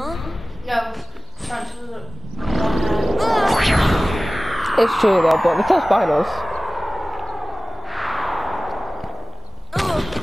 No. It's true though, but the still spied.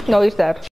No, he's dead.